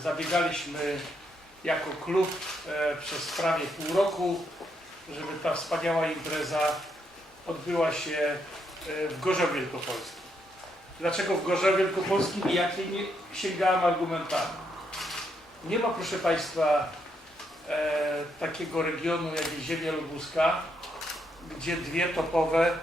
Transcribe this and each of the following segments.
Zabiegaliśmy jako klub e, przez prawie pół roku, żeby ta wspaniała impreza odbyła się e, w Gorzowie Wielkopolskim. Dlaczego w Gorzowie Wielkopolskim i jakimi sięgałem argumentami? Nie ma, proszę Państwa, e, takiego regionu jak ziemia lubuska, gdzie dwie topowe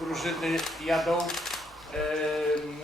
drużyny jadą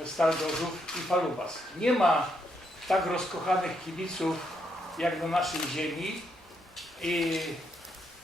e, Stal i Falubas. Nie ma tak rozkochanych kibiców jak na naszej ziemi. I,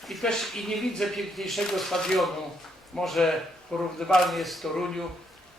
i też i nie widzę piękniejszego stadionu, może porównywalny jest w Toruniu,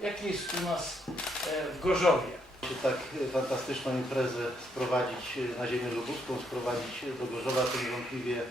jaki jest u nas e, w Gorzowie. Tak fantastyczną imprezę sprowadzić e, na ziemię lubuską, sprowadzić do Gorzowa, to niewątpliwie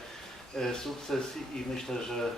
e, sukces i myślę, że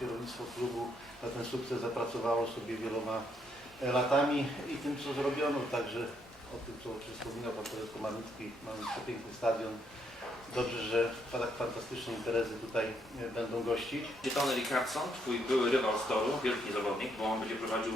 kierownictwo klubu na ten sukces zapracowało sobie wieloma latami i tym, co zrobiono, także o tym, co już wspominał Pan Profesor Komarnicki, mamy przepiękny stadion. Dobrze, że tak fantastyczne imprezy tutaj e, będą gościć. Tony Rickardson, twój były rywal z toru, wielki zawodnik, bo on będzie prowadził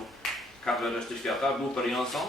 kadrę reszty świata, był Johnson.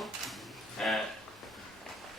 E,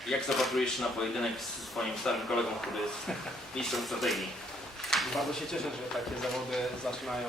jak zapatrujesz się na pojedynek z swoim starym kolegą, który jest mistrzem strategii? Bardzo się cieszę, że takie zawody zaczynają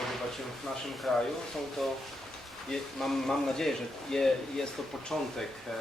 odbywać się w naszym kraju. Są to, je, mam, mam nadzieję, że je, jest to początek em,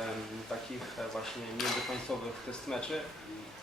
takich e, właśnie międzypaństwowych test meczy.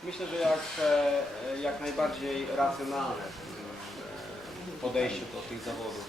Myślę, że jak, e, jak najbardziej racjonalne e, podejście do tych zawodów.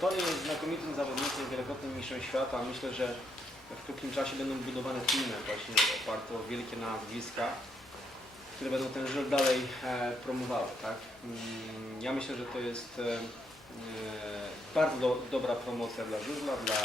Tony jest znakomitym zawodnikiem, wielokrotnym mistrzem świata. Myślę, że w krótkim czasie będą budowane teamy właśnie oparte o wielkie nazwiska które będą ten żel dalej e, promowały. Tak? Mm, Ja myślę, że to jest e, e, bardzo do, dobra promocja dla żużla, dla,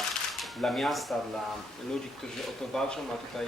dla miasta, dla ludzi, którzy o to walczą, a tutaj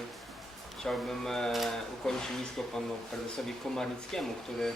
chciałbym e, ukłonić nisko panu prezesowi Komarnickiemu, który e,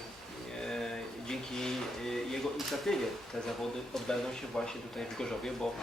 dzięki e, jego inicjatywie te zawody odbędą się właśnie tutaj w Gorzowie, bo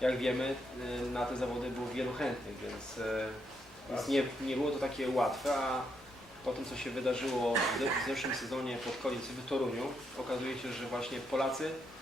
jak wiemy e, na te zawody było wielu chętnych, więc, e, więc nie, nie było to takie łatwe, a po tym, co się wydarzyło w w zeszłym sezonie pod koniec w Toruniu, okazuje się, że właśnie Polacy e,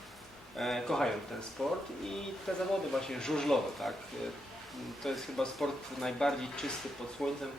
kochają ten sport i te zawody właśnie żużlowe, tak? E, to jest chyba sport najbardziej czysty pod słońcem.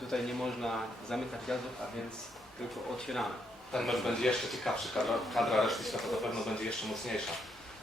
Tutaj nie można zamykać gazów, a więc tylko otwieramy. Ten mecz będzie jeszcze ciekawszy, kadra, kadra reszty świata na pewno będzie jeszcze mocniejsza.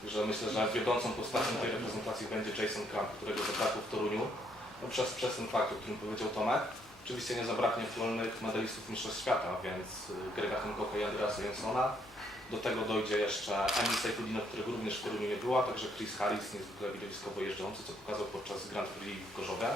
Że myślę, że wiodącą postacią tej reprezentacji będzie Jason Crump, którego zabrakło w Toruniu. No przez, przez ten fakt, o którym powiedział Tomek. Oczywiście nie zabraknie aktualnych medalistów Mistrzostw Świata, więc y, Grega Hancocka i Andreasa Jensona. Do tego dojdzie jeszcze Emil Seyfudinow, którego również w Toruniu nie było, a także Chris Harris, niezwykle widowiskowo jeżdżący, co pokazał podczas Grand Prix w Gorzowie.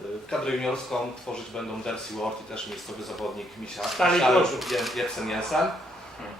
Y, Kadrę juniorską tworzyć będą Dercy Ward i też miejscowy zawodnik Misia. Jen- Jensen.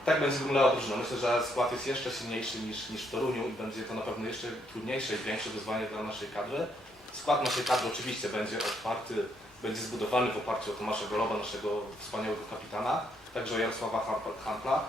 Tak będzie wyglądała drużyna. Myślę, że skład jest jeszcze silniejszy niż, niż w Toruniu i będzie to na pewno jeszcze trudniejsze i większe wyzwanie dla naszej kadry. Skład naszej kadry oczywiście będzie otwarty, będzie zbudowany w oparciu o Tomasza Goloba, naszego wspaniałego kapitana, także Jarosława Hamp- Hampla,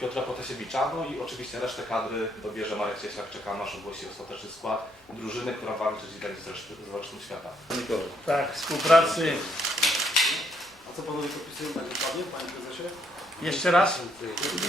Piotra Potasiewicza, no i oczywiście resztę kadry dobierze Marek Cieślak, czeka nasz ogłosi ostateczny skład drużyny, która walczyć i będzie z reszty- z resztą świata. Tak, współpracy. A co panowie podpisują tak dokładnie, panie prezesie? Jeszcze raz?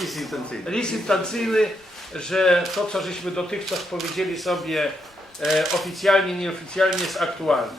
List intencyjny. List intencyjny, że to, co żeśmy dotychczas powiedzieli sobie e, oficjalnie, nieoficjalnie jest aktualne.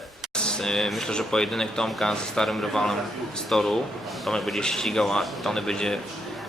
E, Myślę, że pojedynek Tomka ze starym rywalem z toru, Tomek będzie ścigał, a Tony będzie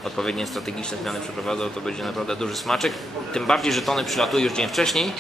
odpowiednie strategiczne zmiany przeprowadzał, to będzie naprawdę duży smaczek. Tym bardziej, że Tony przylatuje już dzień wcześniej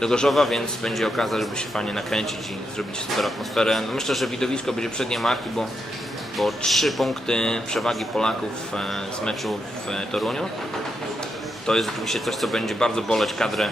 do Gorzowa, więc będzie okazja, żeby się fajnie nakręcić i zrobić super atmosferę. No myślę, że widowisko będzie przednie marki, bo, bo trzy punkty przewagi Polaków e, z meczu w e, Toruniu. To jest oczywiście coś, co będzie bardzo boleć kadrę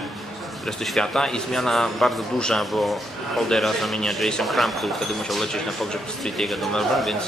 reszty świata i zmiana bardzo duża, bo Holdera zamienia Jason Crump, który wtedy musiał lecieć na pogrzeb Streetiego do Melbourne, więc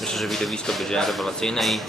myślę, że widowisko będzie rewelacyjne i,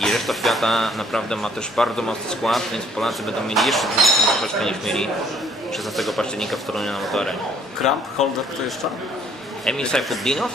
i reszta świata naprawdę ma też bardzo mocny skład, więc Polacy będą mieli jeszcze większą troszeczkę niż mieli 16 października w Toruniu na motorze. Kramp, Holder, kto jeszcze? Emil Sajfuddinow,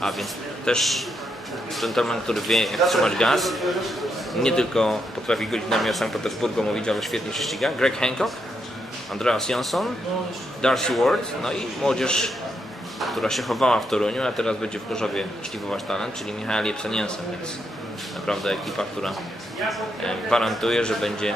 a więc też gentleman, który wie jak trzymać gaz. Nie tylko potrafi godzinami o Sankt Petersburgu mówić, ale świetnie się ściga. Greg Hancock, Andreas Jansson, Darcy Ward, no i młodzież, która się chowała w Toruniu, a teraz będzie w Gorzowie szlifować talent, czyli Michał Jepsen Jensen, więc naprawdę ekipa, która e, gwarantuje, że będzie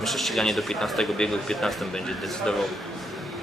myślę ściganie do 15 biegu, w 15 będzie decydował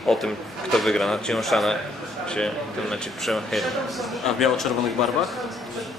o tym, kto wygra. Nad Ciąszane się ten meczek przechyli. A w biało-czerwonych barwach?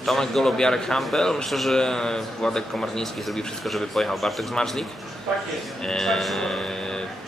Tomek Golobiarek Hampel. Myślę, że Władek Komarniński zrobi wszystko, żeby pojechał Bartek Zmarzlik. Eee,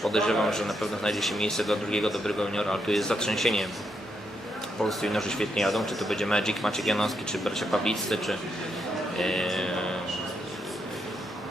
podejrzewam, że na pewno znajdzie się miejsce dla drugiego dobrego juniora, ale tu jest zatrzęsienie. Polscy juniorzy świetnie jadą, czy to będzie Magic, Maciek Janowski, czy bracia Pawliccy, czy, eee,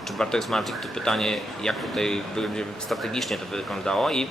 czy Bartek Zmarzlik. To pytanie, jak tutaj będzie strategicznie to wyglądało i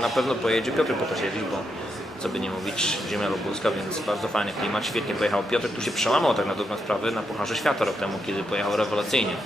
na pewno pojedzie Piotr Potasiewicz, bo co by nie mówić, ziemia lubuska, więc bardzo fajny klimat, świetnie pojechał Piotr, tu się przełamał tak na dobrą sprawę na Pucharze Świata rok temu, kiedy pojechał rewelacyjnie e,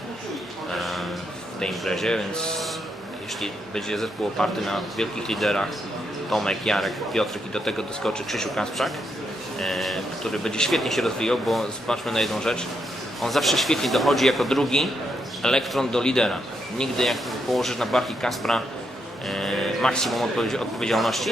w tej imprezie, więc jeśli będzie zespół oparty na wielkich liderach, Tomek, Jarek, Piotrek i do tego doskoczy Krzysiu Kasprzak, e, który będzie świetnie się rozwijał, bo zobaczmy na jedną rzecz, on zawsze świetnie dochodzi jako drugi elektron do lidera. Nigdy jak położysz na barki Kaspra e, maksimum odpowiedzi- odpowiedzialności,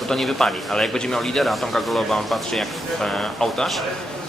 to to nie wypali, ale jak będzie miał lidera, Tomka Golowa on patrzy jak w e, ołtarz,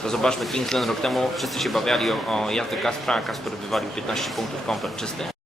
to zobaczmy, Kingsland rok temu wszyscy się bawiali o, o jazdę Kaspra, a Kasper wywalił 15 punktów komplet czysty.